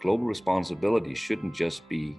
Global responsibility shouldn't just be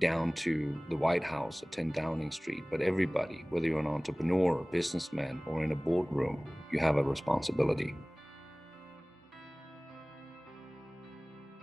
down to the White House at 10 Downing Street, but everybody, whether you're an entrepreneur, a businessman, or in a boardroom, you have a responsibility.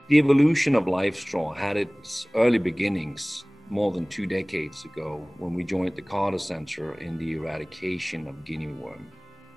The evolution of LifeStraw had its early beginnings more than two decades ago when we joined the Carter Center in the eradication of guinea worm.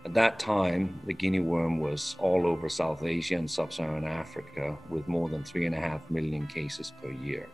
At that time, the guinea worm was all over South Asia and Sub Saharan Africa with more than 3.5 million cases per year.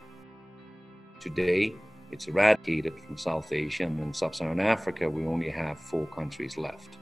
Today, it's eradicated from South Asia, and Sub Saharan Africa, we only have four countries left,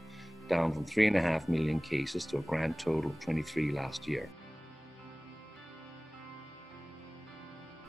down from 3.5 million cases to a grand total of 23 last year.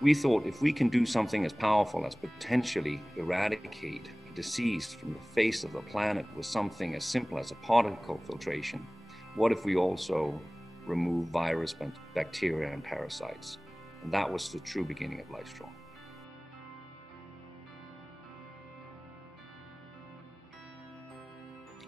We thought if we can do something as powerful as potentially eradicate disease from the face of the planet with something as simple as a particle filtration, what if we also remove virus, bacteria, and parasites? And that was the true beginning of LifeStraw.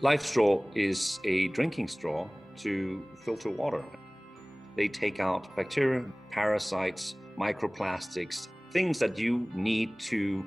LifeStraw is a drinking straw to filter water. They take out bacteria, parasites, microplastics, things that you need to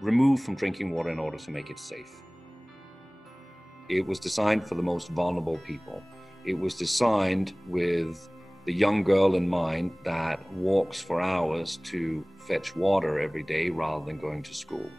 remove from drinking water in order to make it safe. It was designed for the most vulnerable people. It was designed with the young girl in mind that walks for hours to fetch water every day rather than going to school.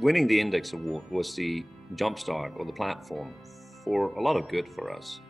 Winning the Index Award was the jumpstart or the platform for a lot of good for us.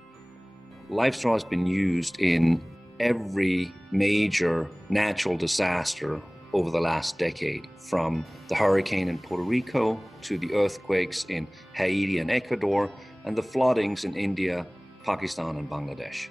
LifeStraw has been used in every major natural disaster over the last decade, from the hurricane in Puerto Rico to the earthquakes in Haiti and Ecuador, and the floodings in India, Pakistan, and Bangladesh.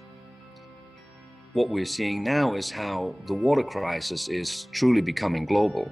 What we're seeing now is how the water crisis is truly becoming global.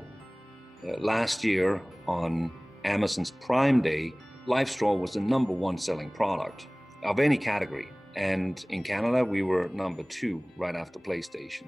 Uh, last year, on Amazon's Prime Day, LifeStraw was the number one selling product of any category. And in Canada, we were number two right after PlayStation.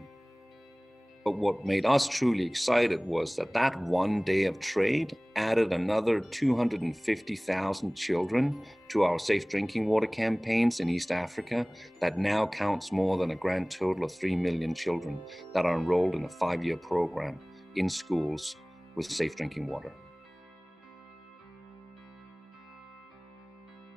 But what made us truly excited was that that one day of trade added another 250,000 children to our safe drinking water campaigns in East Africa that now counts more than a grand total of 3 million children that are enrolled in a five year program in schools with safe drinking water.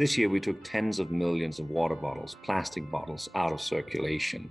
This year, we took tens of millions of water bottles, plastic bottles, out of circulation.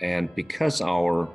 And because our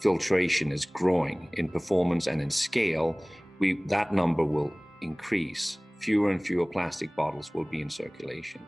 filtration is growing in performance and in scale, we, that number will increase. Fewer and fewer plastic bottles will be in circulation.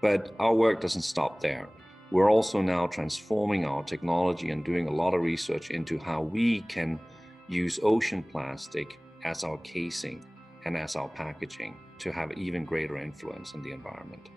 But our work doesn't stop there. We're also now transforming our technology and doing a lot of research into how we can use ocean plastic as our casing and as our packaging to have even greater influence on the environment.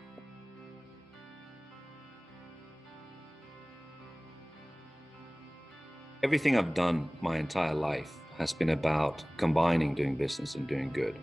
Everything I've done my entire life has been about combining doing business and doing good.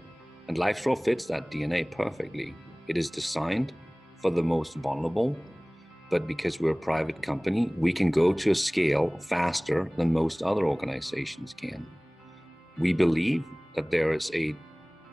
And LifeStraw fits that DNA perfectly. It is designed for the most vulnerable, but because we're a private company, we can go to a scale faster than most other organizations can. We believe that there is a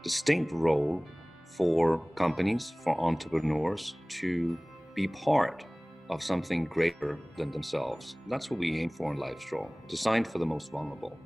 distinct role for companies, for entrepreneurs to be part of something greater than themselves. That's what we aim for in LifeStraw, designed for the most vulnerable.